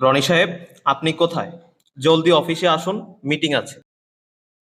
রনি সাহেব আপনি কোথায়? জলদি অফিসে আসুন মিটিং আছে।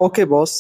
Okay boss.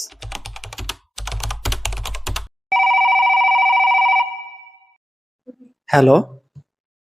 হ্যালো?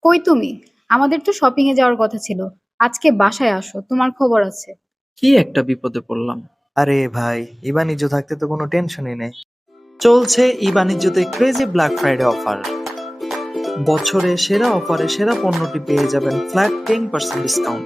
কই তুমি? আমাদের তো শপিং এ যাওয়ার কথা ছিল। আজকে বাসায় আসো তোমার খবর আছে। কি একটা বিপদে পড়লাম। আরে ভাই ই বাণিজ্য থাকতে তো কোনো টেনশনই নেই। চলছে ই বাণিজ্যতে ক্রেজি ব্ল্যাক ফ্রাইডে অফার বছরে সেরা অফারে সেরা পণ্যটি পেয়ে যাবেন flat ten percent discount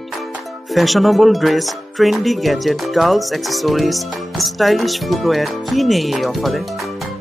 fashionable dress trendy gadget girls accessories stylish footwear কি নেই এই অফারে?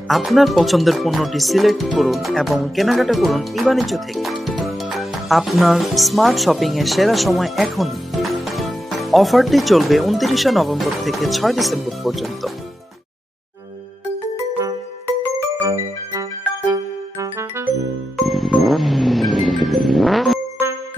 আপনার পছন্দের পণ্যটি সিলেক্ট করুন এবং কেনাকাটা করুন ই বাণিজ্য থেকে। আপনার স্মার্ট শপিং এর সেরা সময় এখনই। অফারটি চলবে উনত্রিশে নভেম্বর থেকে ছয় ডিসেম্বর পর্যন্ত।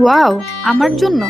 ওয়াও আমার জন্য।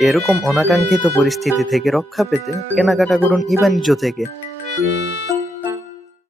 এরকম অনাকাঙ্ক্ষিত পরিস্থিতি থেকে রক্ষা পেতে কেনাকাটা করুন ইবাণিজ্য থেকে।